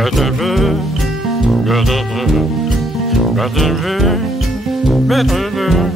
better bird, better bird, better bird, better bird,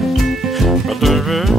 better bird,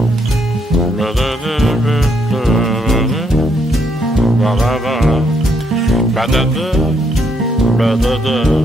better bird, better bird, better bird,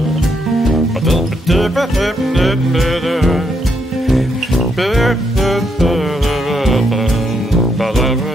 better bird,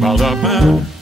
Ba-da-ba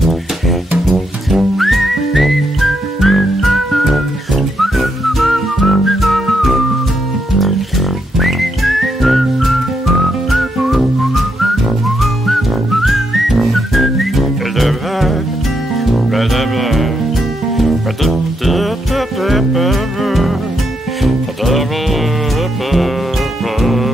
But